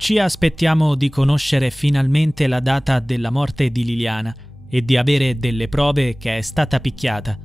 Ci aspettiamo di conoscere finalmente la data della morte di Liliana e di avere delle prove che è stata picchiata.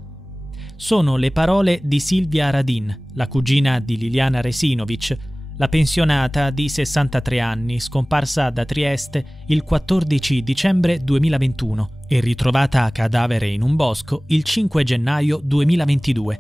Sono le parole di Silvia Radin, la cugina di Liliana Resinovic, la pensionata di 63 anni scomparsa da Trieste il 14 dicembre 2021 e ritrovata a cadavere in un bosco il 5 gennaio 2022.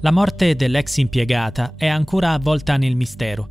La morte dell'ex impiegata è ancora avvolta nel mistero.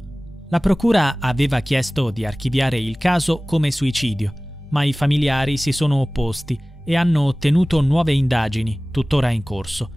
La procura aveva chiesto di archiviare il caso come suicidio, ma i familiari si sono opposti e hanno ottenuto nuove indagini, tuttora in corso.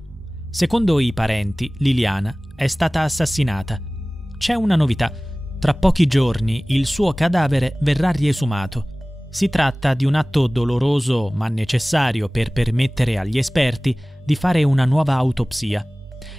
Secondo i parenti, Liliana è stata assassinata c'è una novità. Tra pochi giorni il suo cadavere verrà riesumato. Si tratta di un atto doloroso ma necessario per permettere agli esperti di fare una nuova autopsia.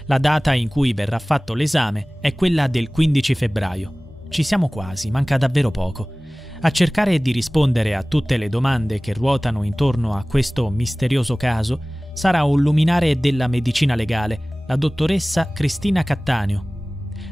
La data in cui verrà fatto l'esame è quella del 15 febbraio. Ci siamo quasi, manca davvero poco. A cercare di rispondere a tutte le domande che ruotano intorno a questo misterioso caso sarà un luminare della medicina legale, la dottoressa Cristina Cattaneo,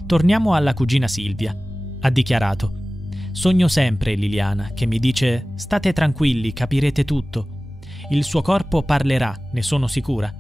Torniamo alla cugina Silvia. Ha dichiarato: Sogno sempre Liliana che mi dice: State tranquilli, capirete tutto. Il suo corpo parlerà, ne sono sicura.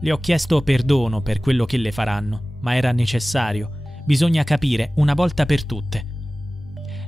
Le ho chiesto perdono per quello che le faranno, ma era necessario. Bisogna capire una volta per tutte.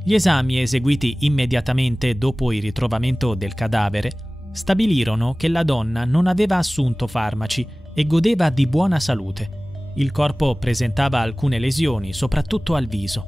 Gli esami eseguiti immediatamente dopo il ritrovamento del cadavere stabilirono che la donna non aveva assunto farmaci e godeva di buona salute. Il corpo presentava alcune lesioni, soprattutto al viso.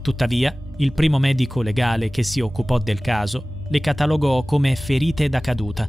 Tuttavia, il primo medico legale che si occupò del caso le catalogò come ferite da caduta.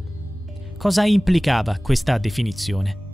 Cosa implicava questa definizione?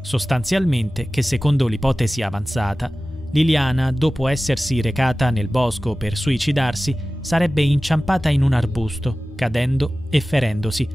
Sostanzialmente che secondo l'ipotesi avanzata, Liliana, dopo essersi recata nel bosco per suicidarsi, sarebbe inciampata in un arbusto, cadendo e ferendosi,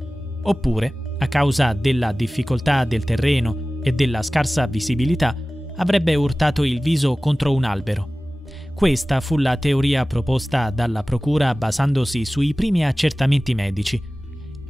oppure, a causa della difficoltà del terreno e della scarsa visibilità, avrebbe urtato il viso contro un albero. Questa fu la teoria proposta dalla procura basandosi sui primi accertamenti medici.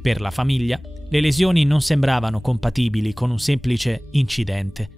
Per la famiglia, le lesioni non sembravano compatibili con un semplice incidente.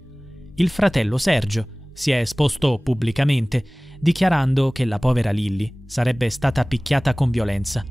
Il fratello Sergio si è esposto pubblicamente, dichiarando che la povera Lilly sarebbe stata picchiata con violenza.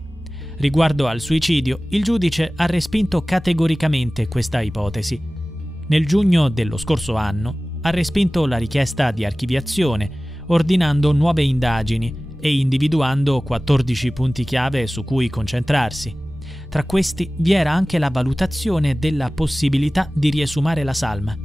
Riguardo al suicidio, il giudice ha respinto categoricamente questa ipotesi. Nel giugno dello scorso anno, ha respinto la richiesta di archiviazione, ordinando nuove indagini e individuando 14 punti chiave su cui concentrarsi. Tra questi vi era anche la valutazione della possibilità di riesumare la salma.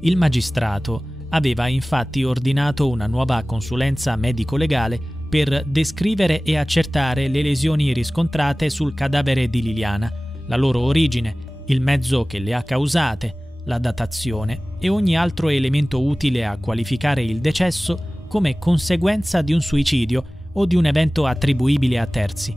Il magistrato aveva infatti ordinato una nuova consulenza medico-legale per descrivere e accertare le lesioni riscontrate sul cadavere di Liliana, la loro origine, il mezzo che le ha causate, la datazione e ogni altro elemento utile a qualificare il decesso come conseguenza di un suicidio o di un evento attribuibile a terzi.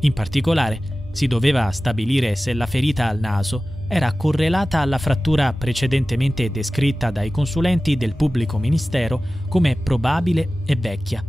In particolare, si doveva stabilire se la ferita al naso era correlata alla frattura precedentemente descritta dai consulenti del pubblico ministero come probabile e vecchia.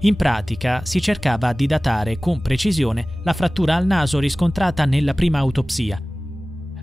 In pratica si cercava di datare con precisione la frattura al naso riscontrata nella prima autopsia,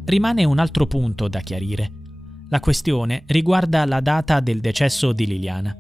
rimane un altro punto da chiarire. La questione riguarda la data del decesso di Liliana.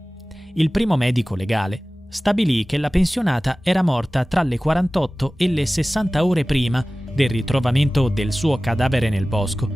Il primo medico legale stabilì che la pensionata era morta tra le 48 e le 60 ore prima del ritrovamento del suo cadavere nel bosco.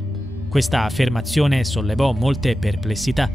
Questa affermazione sollevò molte perplessità.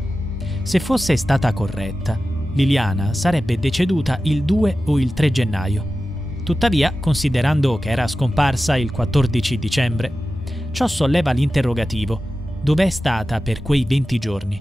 Se fosse stata corretta, Liliana sarebbe deceduta il 2 o il 3 gennaio. Tuttavia, considerando che era scomparsa il 14 dicembre, Ciò solleva l'interrogativo. Dov'è stata per quei 20 giorni?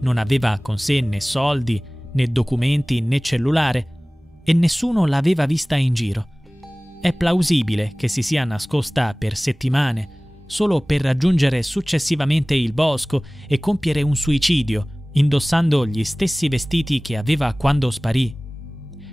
Non aveva con sé né soldi, né documenti, né cellulare, e nessuno l'aveva vista in giro. È plausibile che si sia nascosta per settimane, solo per raggiungere successivamente il bosco e compiere un suicidio, indossando gli stessi vestiti che aveva quando sparì.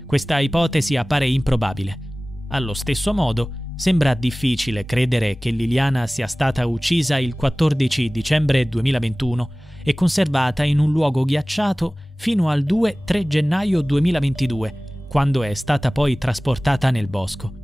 Questa ipotesi appare improbabile. Allo stesso modo, Sembra difficile credere che Liliana sia stata uccisa il 14 dicembre 2021 e conservata in un luogo ghiacciato fino al 2-3 gennaio 2022, quando è stata poi trasportata nel bosco.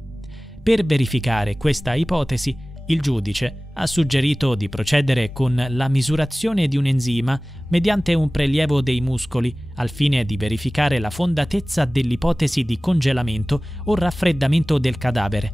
Per verificare questa ipotesi, Il giudice ha suggerito di procedere con la misurazione di un enzima mediante un prelievo dei muscoli al fine di verificare la fondatezza dell'ipotesi di congelamento o raffreddamento del cadavere.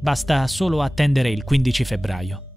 Basta solo attendere il 15 febbraio.